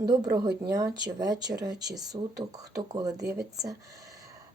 Доброго дня, чи вечора, чи суток, хто коли дивиться.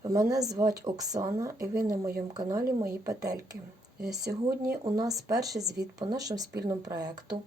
Мене звать Оксана, і ви на моєму каналі Мої Петельки. Е, Сьогодні у нас перший звіт по нашому спільному проєкту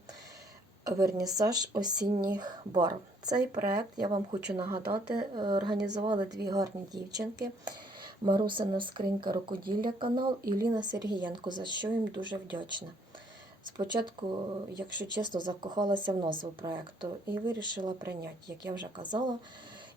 Вернісаж осінніх барв. Цей проєкт, я вам хочу нагадати, е, організували дві гарні дівчинки. Марусина Скринька Рукоділля канал і Ліна Сергієнко, за що їм дуже вдячна. Спочатку, якщо чесно, закохалася в назву проєкту і вирішила прийняти, як я вже казала.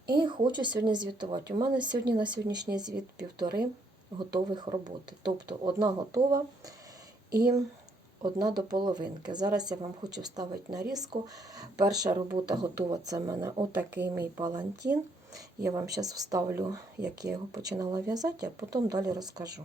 І хочу сьогодні звітувати. У мене сьогодні на сьогоднішній звіт півтори готових роботи. Тобто одна готова і одна до половинки. Зараз я вам хочу вставити нарізку. Перша робота готова це в мене отакий мій палантін. Я вам зараз вставлю, як я його починала в'язати, а потім далі розкажу.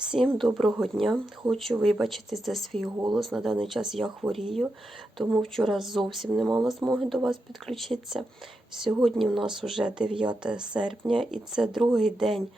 Всім доброго дня! Хочу вибачитись за свій голос. На даний час я хворію, тому вчора зовсім не мала змоги до вас підключитися. Сьогодні в нас вже 9 серпня і це другий день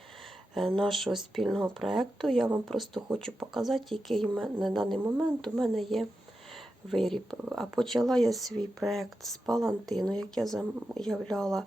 е, нашого спільного проєкту. Я вам просто хочу показати, який на даний момент у мене є виріб. А почала я свій проєкт з палантину, як я заявляла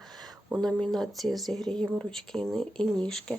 у номінації з ігрієм ручки і ніжки.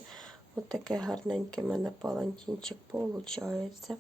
Ось таке гарненьке в мене палантинчик виходить.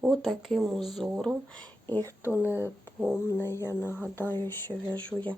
Ось таким узором. І хто не помне, я нагадаю, що в'яжу я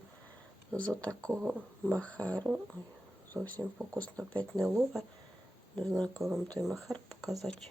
з отакого махеру. Зовсім фокус опять не лове. Не знаю, коли вам той махер показати.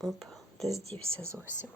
Оп, десь дівся зовсім.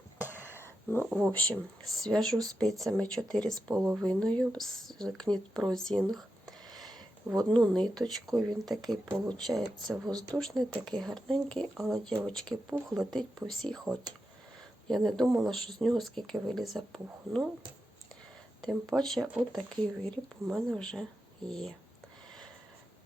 Ну, в общем, свяжу спицями 4,5 з кніт прозінг в одну ниточку. Він такий, виходить, воздушний, такий гарненький, але, дівчатки, пух летить по всій хоті. Я не думала, що з нього скільки вилізе пуху. Ну, тим паче, отакий виріб у мене вже є.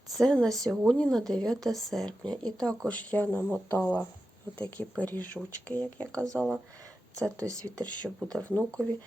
Це на сьогодні, на 9 серпня. І також я намотала отакі пиріжучки, як я казала. Це той світер, що буде внукові.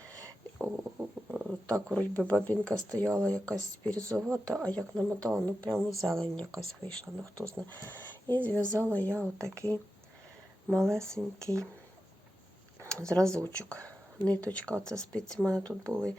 Так, вроді бабінка стояла якась бірюзовата, а як намотала, ну прямо зелень якась вийшла, ну хто знає. І зв'язала я отакий малесенький зразочок. Ниточка, це спиці в мене тут були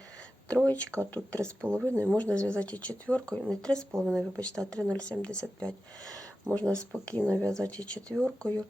троєчка, тут 3,5. Можна зв'язати і четверкою. Не 3,5, вибачте, а 3,075. Можна спокійно в'язати і четверкою.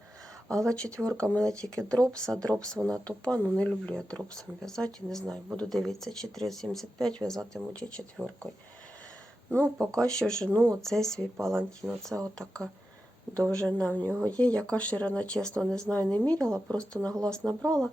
Але четверка в мене тільки дропс, а дропс вона тупа, ну не люблю я дропсом в'язати, не знаю. Буду дивитися, чи 3,75 в'язатиму, чи четверкою. Ну, поки що жену оцей свій палантін. Оце отака довжина в нього є. Яка ширина, чесно, не знаю, не міряла, просто на глаз набрала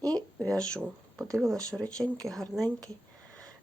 і в'яжу. Подивилася, що реченький, гарненький.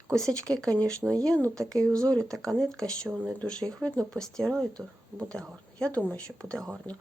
Косячки, звісно, є, ну такий узор і така нитка, що не дуже їх видно, постираю, то буде гарно. Я думаю, що буде гарно.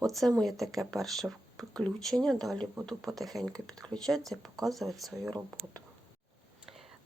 Оце моє таке перше включення. Далі буду потихеньку підключатися і показувати свою роботу.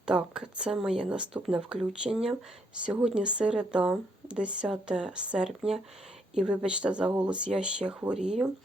Так, це моє наступне включення. Сьогодні середа, 10 серпня, і вибачте за голос, я ще хворію.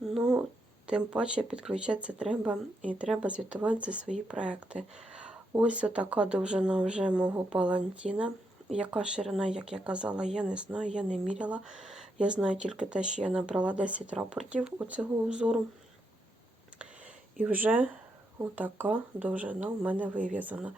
Ну, тим паче підключатися треба і треба звітувати свої проекти. Ось отака довжина вже мого палантіна. Яка ширина, як я казала, я не знаю, я не міряла. Я знаю тільки те, що я набрала 10 рапортів у цього узору. І вже отака довжина в мене вив'язана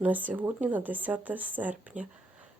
на сьогодні, на 10 серпня.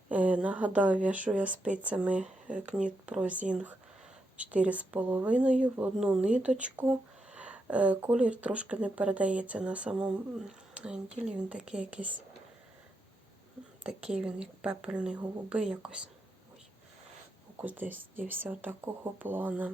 Е, нагадаю, в'яжу я спицями кніт прозінг 4,5 в одну ниточку. Е, колір трошки не передається на самому ділі, він такий якийсь, такий він, як пепельний голубий якось фокус десь дівся такого плана.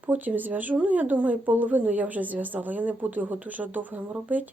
Потім зв'яжу, ну, я думаю, половину я вже зв'язала. Я не буду його дуже довгим робити.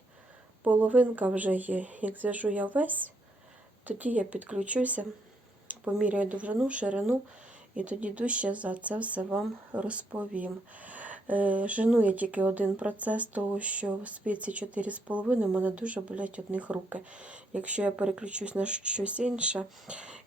Половинка вже є. Як зв'яжу я весь, тоді я підключуся, поміряю довжину, ширину, і тоді дужче за це все вам розповім. Е, тільки один процес, того що в спиці 4,5 у мене дуже болять одних руки. Якщо я переключусь на щось інше,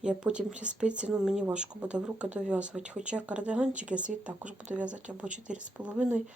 я потім ці спиці, ну мені важко буде в руки дов'язувати. Хоча кардиганчик я світ також буду в'язати або 4,5,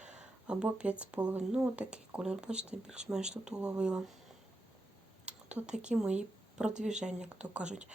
або 5,5. Ну, такий колір, бачите, більш-менш тут уловила. Тут такі мої продвіження, як то кажуть.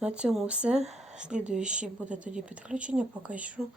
На цьому все. Слідуючий буде тоді підключення, покажу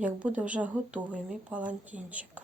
як буде вже готовий мій палантинчик.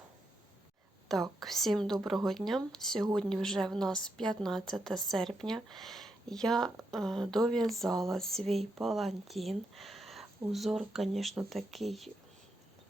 Так, всім доброго дня. Сьогодні вже в нас 15 серпня. Я е, дов'язала свій палантин. Узор, звісно, такий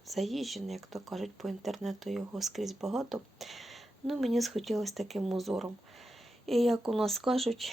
заїжджений, як то кажуть, по інтернету його скрізь багато. Ну, мені схотілося таким узором. І як у нас кажуть,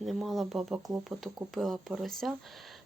не мала баба клопоту, купила порося,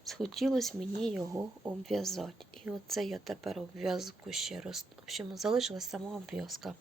схотілося мені його обв'язати. І оце я тепер обв'язку ще роз... В общем, залишилась сама обв'язка.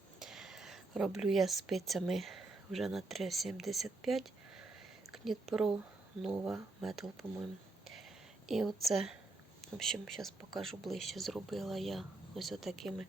Роблю я спицями вже на 3,75 Кніт Pro нова метал, по-моєму. І оце, в общем, зараз покажу ближче. Зробила я ось отакими,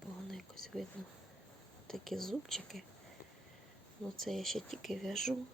погано якось видно, такі зубчики. Ну, це я ще тільки в'яжу.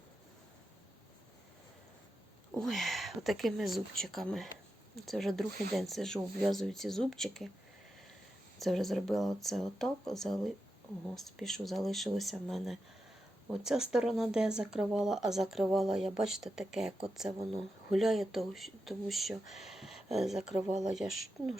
Ой, отакими зубчиками. Це вже другий день сижу, обв'язую ці зубчики. Це вже зробила оце отак. Зали... Ого, спішу, залишилося в мене оця сторона, де я закривала, а закривала я, бачите, таке, як оце воно гуляє, тому що е, закривала я, ну,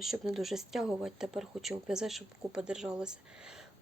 щоб не дуже стягувати. Тепер хочу обв'язати, щоб купа держалася.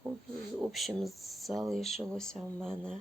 В общем, залишилося в мене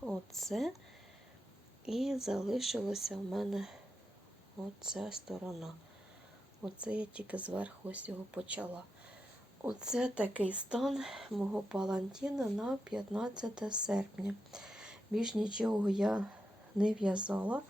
оце. І залишилося в мене оця сторона. Оце я тільки зверху ось його почала. Оце такий стан мого палантіна на 15 серпня. Більш нічого я не в'язала.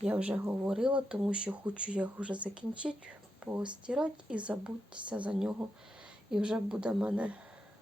Я вже говорила, тому що хочу його вже закінчити, постирати і забутися за нього. І вже буде в мене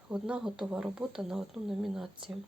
одна готова робота на одну номінацію.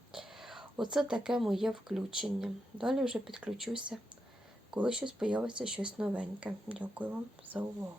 Оце таке моє включення. Далі вже підключуся, коли щось появиться щось новеньке. Дякую вам за увагу.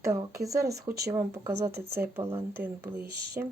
Так, і зараз хочу вам показати цей палантин ближче.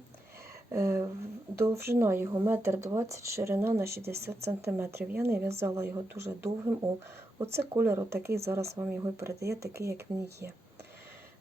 Е, Довжина його 1,20 м, ширина на 60 см. Я не в'язала його дуже довгим. О, оце кольор отакий, зараз вам його і передає, такий, як він є.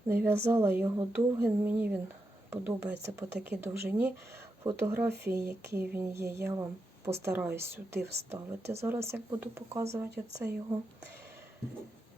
Не в'язала його довгим, мені він подобається по такій довжині. Фотографії, які він є, я вам постараюсь сюди вставити. Зараз як буду показувати оце його.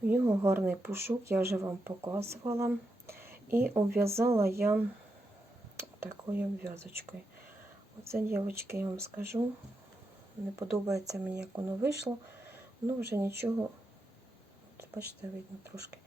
У нього гарний пушок, я вже вам показувала. І обв'язала я такою обв'язочкою. Оце, дівчатки, я вам скажу. Не подобається мені, як воно вийшло. Ну, вже нічого, бачите, видно трошки.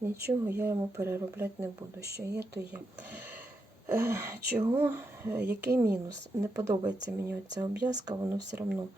Нічого я йому переробляти не буду. Що є, то є. Е, Чого? Е, Який мінус? Не подобається мені оця обв'язка, воно все одно,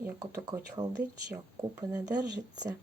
як кажуть, халдить, як купи не держиться.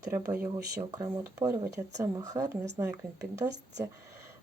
Треба його ще окремо відпарювати, а це махер, не знаю, як він піддасться.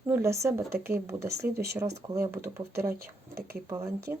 Ну, Для себе такий буде. Слідуючий раз, коли я буду повторяти такий палантин,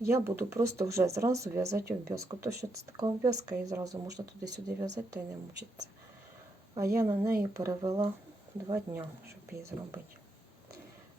я буду просто вже зразу в'язати обв'язку. Тому що це така обв'язка і зразу можна туди-сюди в'язати та й не мучиться. А я на неї перевела два дні, щоб її зробити.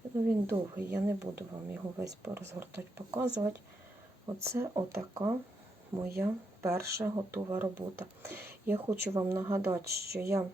Ну, Він довгий, я не буду вам його весь порозгортати, показувати. Оце отака моя перша готова робота. Я хочу вам нагадати, що я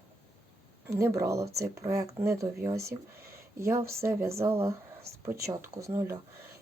не брала в цей проєкт недов'язів. Я все в'язала спочатку з нуля.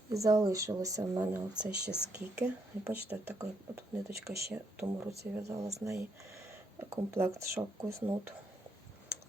І залишилося в мене оце ще скільки. І бачите, така тут ниточка ще в тому році в'язала з неї комплект з шапкою з нот.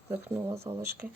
Запхнула залишки.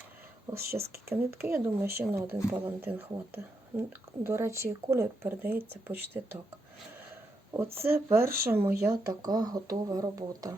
Ось ще скільки нитки, я думаю, ще на один палантин хватить. До речі, колір передається почти так. Оце перша моя така готова робота.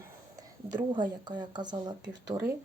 Друга, яка я казала, півтори,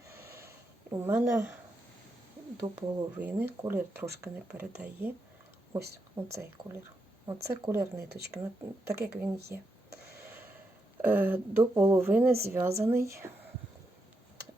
у мене до половини. Колір трошки не передає. Ось оцей колір. Оце колір ниточки, так як він є. Е, До половини зв'язаний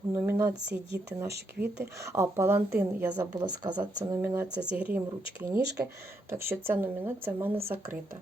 у номінації Діти наші квіти. А палантин, я забула сказати, це номінація Зігріємо ручки і ніжки. Так що ця номінація в мене закрита.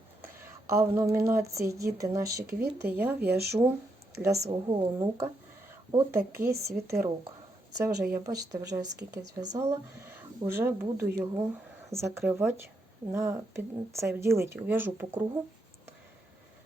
А в номінації Діти наші квіти я в'яжу для свого онука отакий світерок. Це вже, я бачите, вже скільки зв'язала, вже буду його закривати на це ділити, в'яжу по кругу.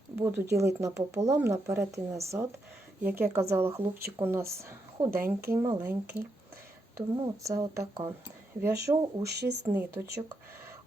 Буду ділити напополам, наперед і назад. Як я казала, хлопчик у нас худенький, маленький. Тому це отака. В'яжу у 6 ниточок.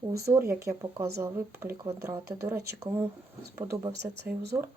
Узор, як я показала, випуклі квадрати. До речі, кому сподобався цей узор,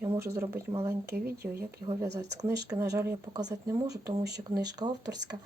Я можу зробити маленьке відео, як його в'язати. З книжки, на жаль, я показати не можу, тому що книжка авторська,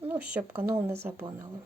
ну, щоб канал не забанили.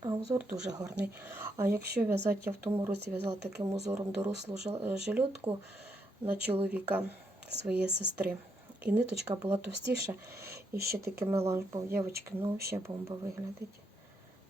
А узор дуже гарний. А якщо в'язати, я в тому році в'язала таким узором дорослу е, жилетку на чоловіка своєї сестри. І ниточка була товстіша, і ще такий меланж був. Дівчатки, ну взагалі бомба виглядить.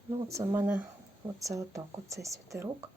Ну, це в мене оце отак, оцей світерок.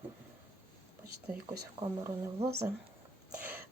Бачите, якось в камеру не влазить.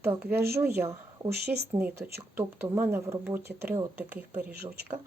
Так, в'яжу я у 6 ниточок. Тобто в мене в роботі 3 от таких пиріжочка.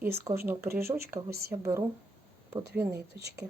І з кожного пиріжочка ось я беру по 2 ниточки.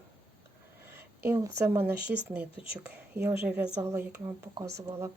І оце в мене 6 ниточок. Я вже в'язала, як я вам показувала,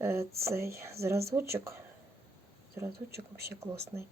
е, цей зразочок. Зразочок взагалі класний.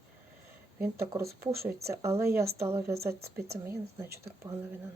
Він так розпушується, але я стала в'язати спицями. Я не знаю, що так погано він.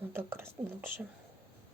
Ну так лучше.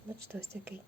Бачите, ось який.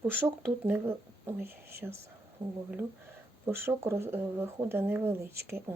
Пушок тут не Ой, зараз ловлю. Пушок роз... е, виходить невеличкий. О.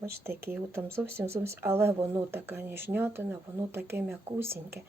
Бачите, який його там зовсім зовсім. Але воно таке ніжнятине, воно таке м'якусіньке.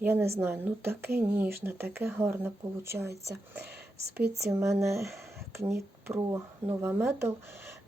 Я не знаю, ну таке ніжне, таке гарне виходить. Спиці в мене Knit Pro Nova Metal.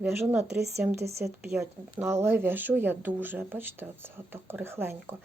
В'яжу на 3,75. Ну, Але в'яжу я дуже, бачите, оце отак рихленько.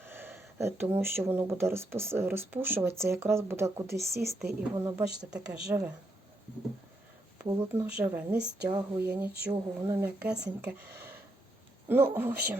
Е, Тому що воно буде розпушуватися, якраз буде кудись сісти, і воно, бачите, таке живе. Полотно живе, не стягує нічого, воно м'якесеньке. Ну, в общем,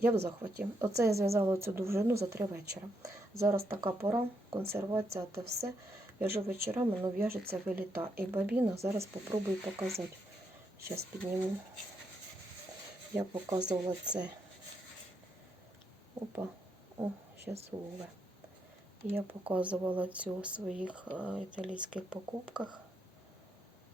я в захваті. Оце я зв'язала цю довжину за три вечора. Зараз така пора, консервація та все. В'яжу вечорами, але в'яжеться виліта. І бабіна зараз попробую показати. Зараз підніму. Я показувала це. Опа, о, зараз уве. Я показувала цю у своїх е, італійських покупках.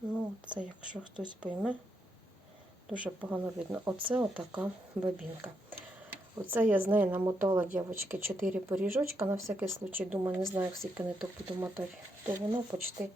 Ну, це якщо хтось пойме, дуже погано видно. Оце отака бабінка. Оце я з неї намотала, дівчатки, 4 поріжочка на всякий случай. Думаю, не знаю, як скільки ниток буду мотати. То воно почти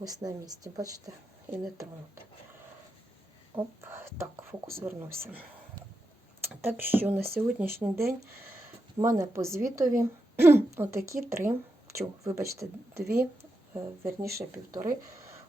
ось на місці, бачите, і не тронуте. Оп, так, фокус вернувся. Так що на сьогоднішній день в мене по звітові отакі три, чу, вибачте, дві, е, верніше півтори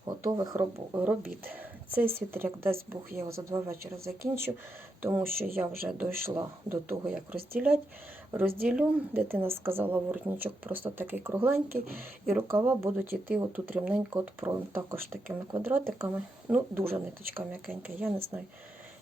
готових робіт. Цей світер, як дасть Бог, я його за два вечора закінчу, тому що я вже дійшла до того, як розділяти. Розділю, дитина сказала, воротничок просто такий кругленький, і рукава будуть йти отут рівненько от пройм, також такими квадратиками. Ну, дуже ниточка м'якенька. Я не знаю,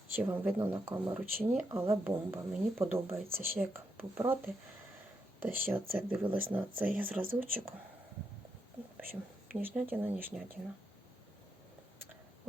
чи вам видно на камеру чи ні, але бомба. Мені подобається. Ще як попрати. Та ще оце як дивилась на цей зразочок. В общем, ніжнятіна, ніжнятіна.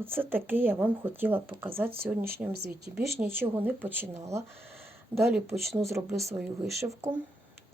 Оце таке я вам хотіла показати в сьогоднішньому звіті. Більш нічого не починала. Далі почну, зроблю свою вишивку.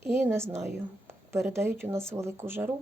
І не знаю, передають у нас велику жару.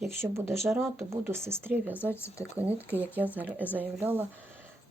Якщо буде жара, то буду сестрі в'язати з такої нитки, як я заявляла,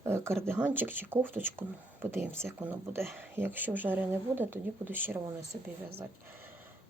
е, кардиганчик чи кофточку. Подивимося, як воно буде. Якщо жари не буде, тоді буду з собі в'язати.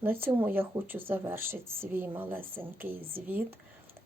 На цьому я хочу завершити свій малесенький звіт.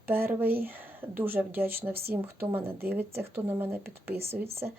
Перший. Дуже вдячна всім, хто мене дивиться, хто на мене підписується.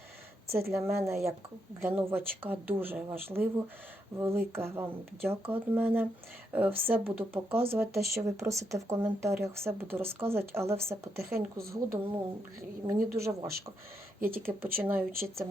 Це для мене, як для новачка, дуже важливо. Велика вам дяка від мене. Е, Все буду показувати, те, що ви просите в коментарях, все буду розказувати, але все потихеньку згодом. Ну, мені дуже важко. Я тільки починаю вчитися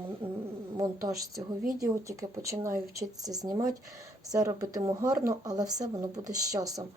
монтаж цього відео, тільки починаю вчитися знімати. Все робитиму гарно, але все воно буде з часом.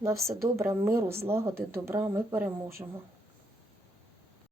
На все добре, миру, злагоди, добра, ми переможемо.